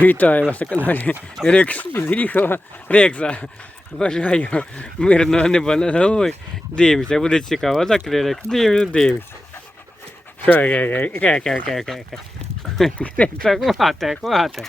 Вітаю вас на каналі Рекс із Ріхова. Рекса. Бажаю мирного неба над головою. Дивимося, буде цікаво. Так, Рекс, дивимося, дивимося. Що. Рекса, хватає, хватає.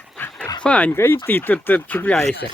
Фанька, і ти тут, тут чіпляєшся.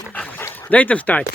Дайте встати.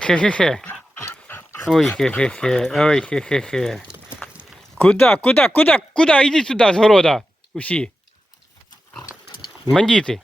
Хе-хе-хе. Ой, хе-хе-хе, ой, хе-хе-хе. Куда, куда, куда, куда? Ідіть сюди з города. Усі. Бандити.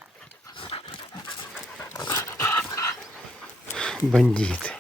Бандити.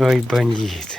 Ой, бандит.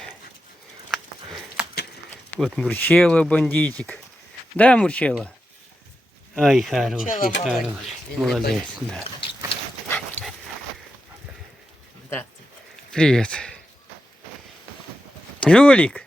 Вот Мурчело бандитик. Да, Мурчело? Ай, хороший, Мурчело хороший. молодець, він не Молодець, да. Здравствуйте. Привет. Жулик.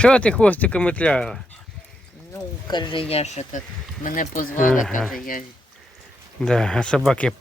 Що ти хвостиком метляла? Ну, каже Яша, так мене позвали, Ага. каже, я Да, а собаки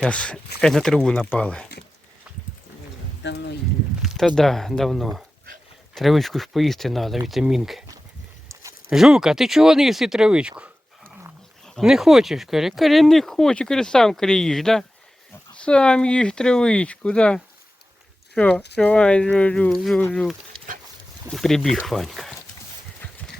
зараз на траву напали. давно їду. Та да, давно. Травичку ж поїсти треба, вітамінки. Жука, ти чого не їси травичку? Не хочеш, каже. Каже, не хочу, каже, сам каже, їж, да? Сам їж травичку, да. Що, що, ай, жу, жу, жу, жу. Прибіг Ванька.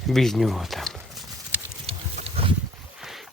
Без нього там.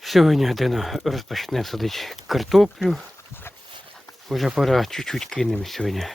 Сьогодні Дина розпочне садити картоплю. Уже пора чуть-чуть кинемо сьогодні.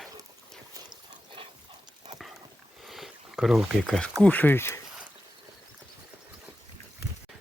Коровки якраз кушають.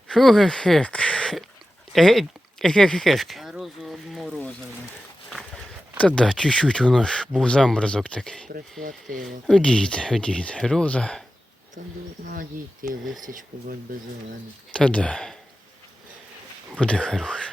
Що гехек? Ехехешки. А розу обморозили, Та да, чуть-чуть воно ж був заморозок такий. прихватило. Одійде, одійде. Роза. Та дурно дійти, листячку вольби зелене. Та да. Буде хороше.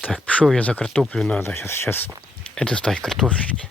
Так, пішов я за картоплю надо. Сейчас, сейчас это стать картошечки.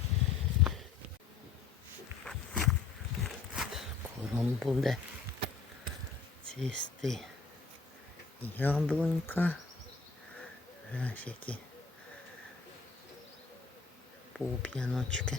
Кором буде цвісти яблунька. Які пуп'яночки.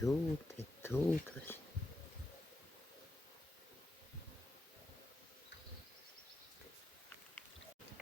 Тут і тут ось.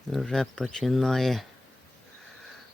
Вже починає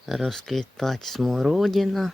розквітати смородина.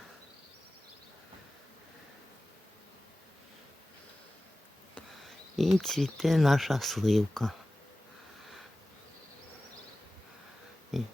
І цвіте наша сливка.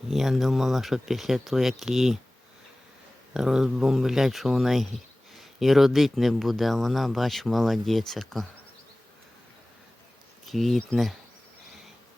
Я думала, що після того, як її розбомблять, що вона і, родить не буде, а вона, бач, молодець яка. Квітне,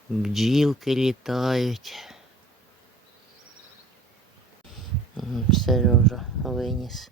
бджілки літають. Сережа виніс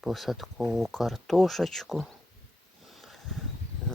посадкову картошечку.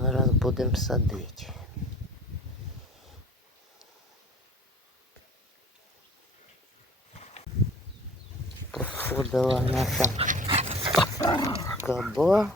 Зараз будемо садити. Посходила наша каба.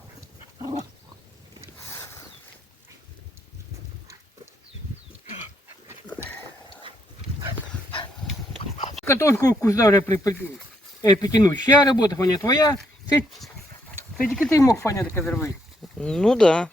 Картошку куда вже при, при, притягнув. Ще робота, Фаня, твоя. Це, це тільки ти мог, Фаня, таке зробити. Ну да.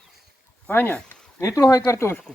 Фаня, не трогай картошку.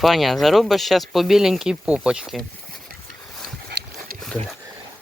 Фаня, заробиш зараз по біленькій попочці.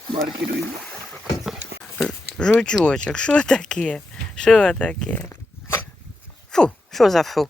Маркірую. Жучочок, що таке? Що таке? Фу, що за фу?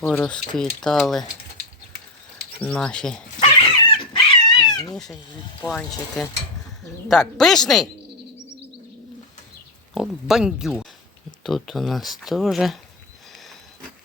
Порозквітали наші пізніше панчики. Так, пишний! От бандю. Тут у нас теж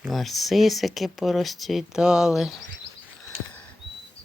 нарцисики порозцвітали.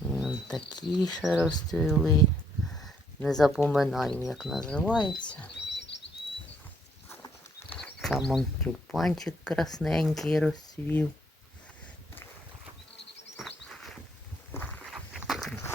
Ось Такі ще розцвіли. Не запоминаю, як називається. Там он тюльпанчик красненький розцвів.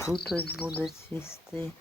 Тут ось буде цвісти.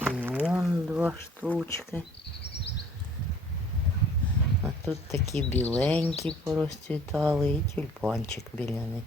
І вон два штучки. А тут такі біленькі порозцвітали і тюльпанчик біля них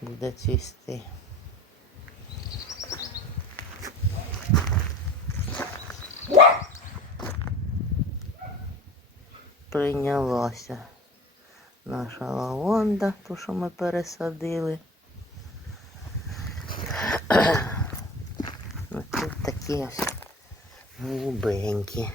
буде цвісти. Прийнялася наша лаванда, ту, що ми пересадили. Ось тут такі ось глубенькі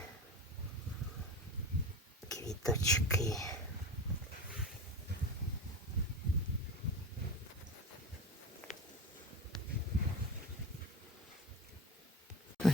квіточки.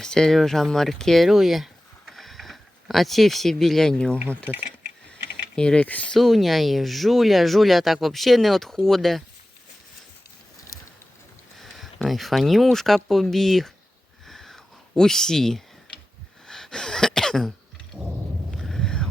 Сережа маркирує, а ці всі біля нього тут. І Рексуня, і Жуля. Жуля так взагалі не відходить. Ой, Фанюшка побіг. Усі.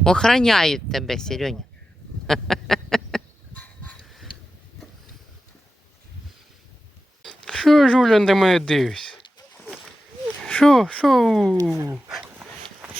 Охраняють тебе, Сереня. Що Жуля на мене дивишся? Що, що?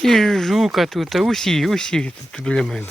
І жука тут, а усі, усі тут біля мене.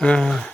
Ага.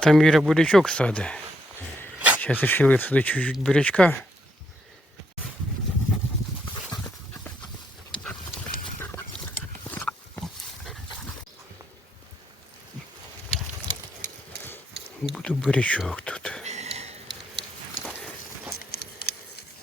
Там Іра бурячок саде. Зараз вирішили сюди чуть-чуть бурячка. Буду бурячок тут.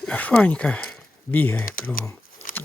А Фанька бігає кругом.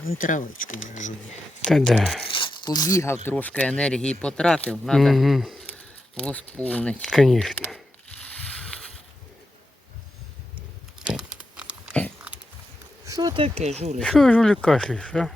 Ну, травичку вже жує. Та да. Побігав трошки енергії потратив, треба Угу, восполнити. конечно. Що таке, Жуля? Що Жулі кашляєш, а?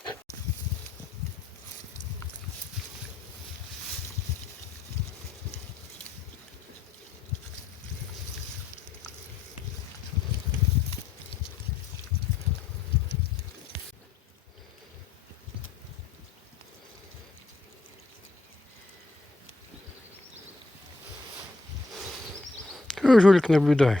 Що Жулік наблюдаєш?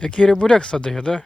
Який рибуряк садив, да?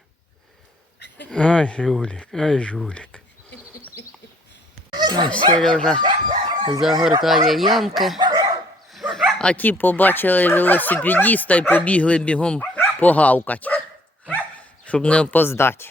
Ай, Жулік, ай, Жулік. Ну, Сережа загортає ямки. А ті побачили велосипедіста і побігли бігом погавкати, щоб не опоздати.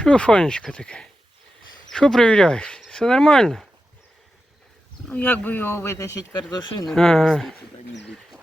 Що, Фанечка таке? Що перевіряєш? Все нормально? Ну, як би його витащити картошину, Ага.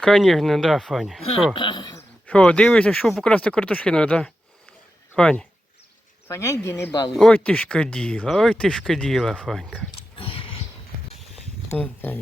Конечно, да, Фаня. Що? Що, дивишся, що покрасти картошину, да? Фань. Фаня, йди не балуй. Ой ти ж каділа, ой ти ж каділа, Фанька.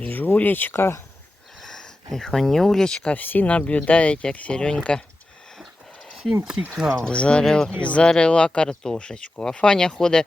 Жулечка, і Фанюлечка, всі наблюдають, як Серенька Всім цікаво. зарив, зарила картошечку. А Фаня ходить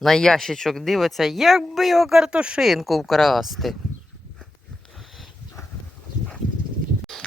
на ящичок, дивиться, як би його картошинку вкрасти.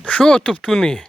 Що топтуни?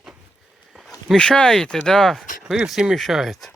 Мішаєте, да? Ви всі мішаєте.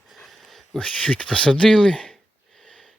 Ось чуть посадили.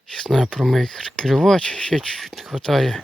Зараз треба промикрувати, ще чуть-чуть не вистачає.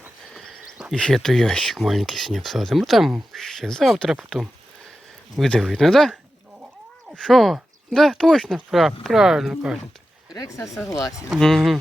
І ще той ящик маленький сьогодні посадимо. Там ще завтра потім. Видно, да? Що? Да, точно, прав, правильно кажете. Рекса согласен. Угу.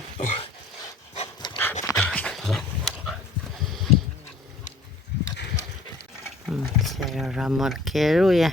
Сережа маркирує,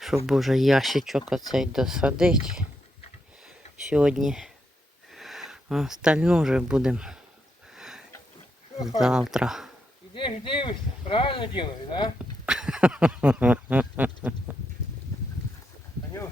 щоб уже ящичок оцей досадити сьогодні. Остальну вже будемо завтра. Ідеш дивишся, правильно робиш, да? Анюш.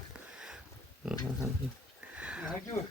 Гадюш.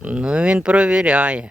Ну він провіряє.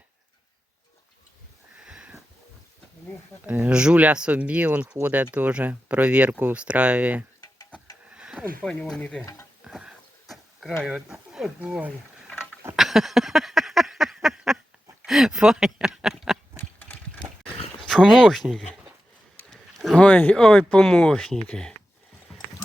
Жуля собі він ходить теж, провірку устраює. Вон пані вон іде. Краю от, от буває. Фаня. Помощники. Ой, ой, помощники.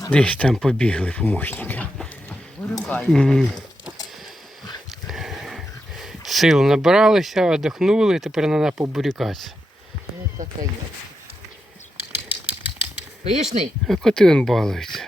Десь там побігли помощники. Сил набралися, одихнули, тепер треба побурікатися. Ну, таке є. Пишний? А коти він балується.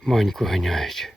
Маньку ганяють.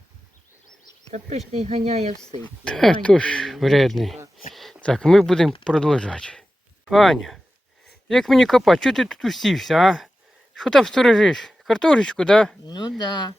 Та пишний ганяє все. Та то ж вредний. Так, ми будемо продовжувати. Аня, як мені копати? Чого ти тут усівся, а? Що там сторожиш? Картошечку, да? Ну да.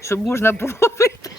Щоб можна було випити.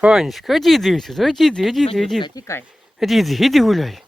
Анечка, іди іди сюди, іди, іди, іди, іди, іди. Тікай. Іди, іди, іди гуляй.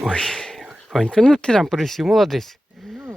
Ой, Ванька, ну ти там присів, молодець. Ну,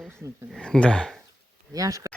Да. Яшка.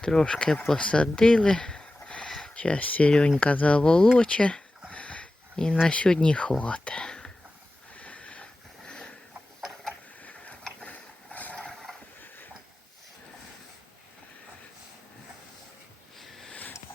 Трошки посадили. Зараз Серенька заволоче. І на сьогодні хватить.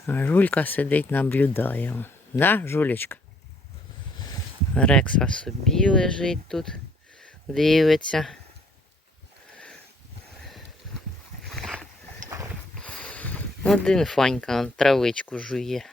А Жулька сидить, наблюдає. Да, Жулечка? Рекса собі лежить тут, дивиться. Один Фанька он травичку жує.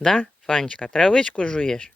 Да, Фанечка, травичку жуєш?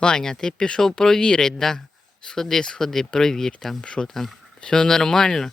Ваня, ти пішов провірити, да? Сходи, сходи, провір там, що там. Все нормально?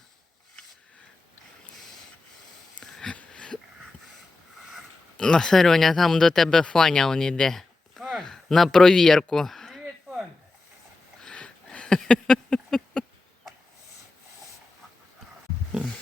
Ну, Сароня, там до тебе Фаня он іде Ань, на провірку. привіт, Ваня.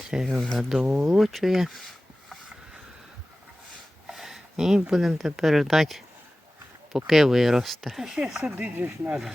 Сережа доволочує. І будемо тепер ждати, поки виросте. Та ще садити ж треба.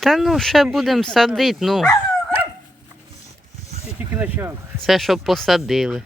Та ну ще будемо садити, ну, Ти тільки почав. це що посадили.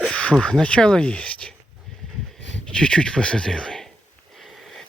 Фух, начало есть. Чуть-чуть посадили.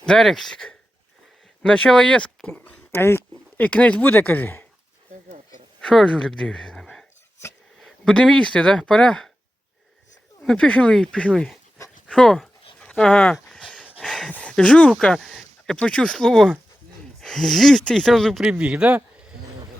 Да, Рексик? Начало є, а і, і кінець буде, кажи. Що жулик дивиться на мене? Будемо їсти, да? Пора? Ну пішли, пішли. Що? Ага. Жулка, я почув слово їсти і одразу прибіг, да?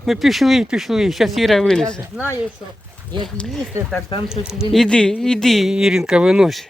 Ну пішли, пішли, зараз Іра винесе. знаю, що як їсти, так там щось він. Іди, іди, Іринка, винось.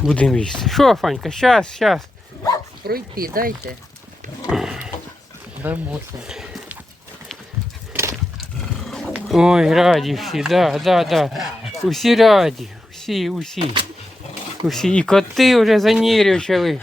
Будемо їсти. Що, Фанька, щас, щас. Пройти, дайте. Бабуся. Ой, раді всі, да, да, да. Усі раді, усі, усі. Усі. І коти вже занірювали.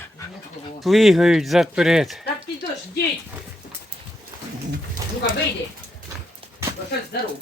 Плигають зад-перед. Так підождіть. Ну-ка, вийди. Бо щось здорове.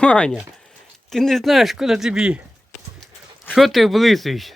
Ваня, ти не знаєш, куди тобі. Що ти облизуєш?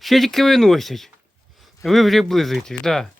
Ще тільки виносять. Ви вже облизуєтесь, да.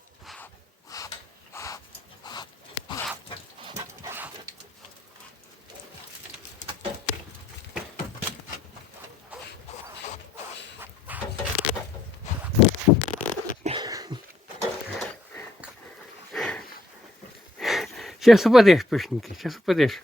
Сейчас упадеш, пишненький, сейчас упадеш.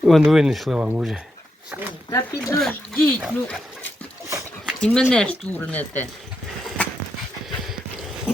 Вон винесли вам уже. Та підождіть, ну. І мене ж турнете.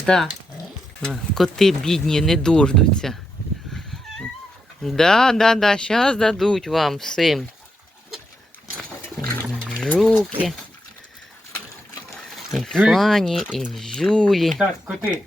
Да. Коти бідні не дождуться. Да, да, да, зараз дадуть вам всім. Жуки. І Фані, і Жюлі. Так, коти.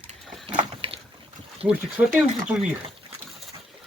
Мурчик схватив і побіг.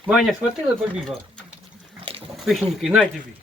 Маня схватила побігла. Пишенький, на тобі.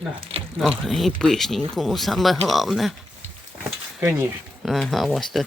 На, на, О, і пишненькому саме головне. конечно. Ага, ось тут.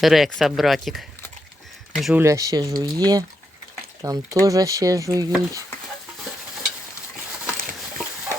Рекса, братик. Жуля ще жує. Там теж ще жують.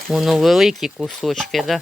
Воно великі кусочки, да?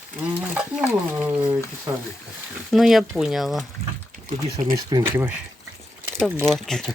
Ну, ті самі. Ну я поняла. Ті самі спинки ваші то бачу. Отаке.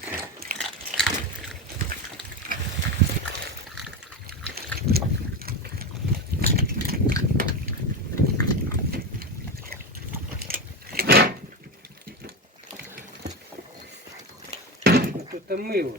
Це мило.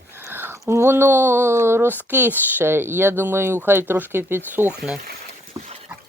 Воно розкисше, я думаю, хай трошки підсохне,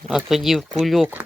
а тоді в кульок.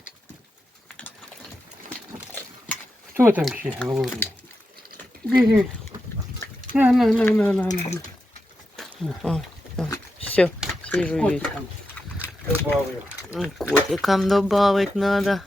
Хто там ще голодний? Біги. На, на, на, на, на, на. Все, всі жують. Котикам добавлю. Ну, Котикам добавить надо.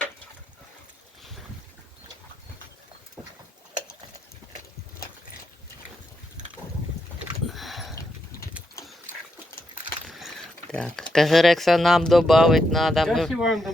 Так, каже Рекса, нам добавить надо.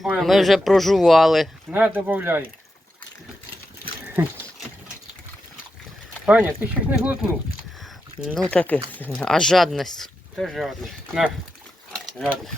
Ми, ми вже прожували. На, добавляй. Аня, ти ще ж не глотнув. Ну так, і- а жадність. Та жадно. На. Жадно.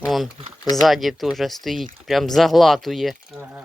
Он ззаді теж стоїть, прям заглатує. Ага.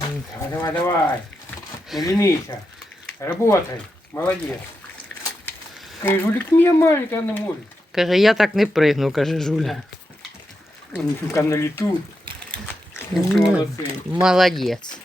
Давай, давай, давай. Не ленися. Работай. Молодец. Скажи, Жулик, не маленький, а не может. Каже, я так не пригну, каже Жуля. Он сука на лету. Ну. Молодцы. Молодець.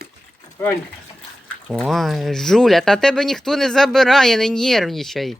Ой, Жуля, та тебе ніхто не забирає, не нервничай.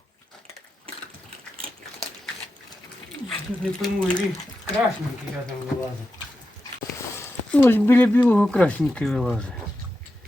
тут не пойму, или красненький рядом вилазить. Ось біля білого красненький вилазить.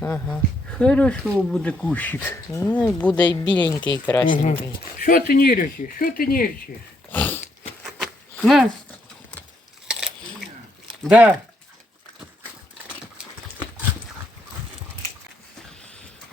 Ага. Хорошо буде кущик. Ну буде і біленький, і красненький. Що ти нервничаєш? Що ти нервничаєш? На. Да.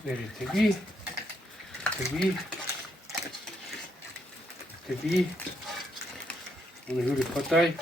Бери тобі, тобі, тобі. Жулі, хватай.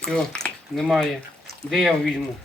Все, немає. Де я візьму?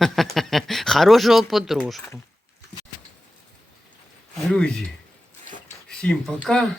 Хорошого потрошку. Друзі, всім пока,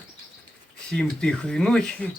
всім тихої ночі,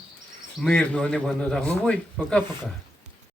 мирного неба над головою. Пока-пока.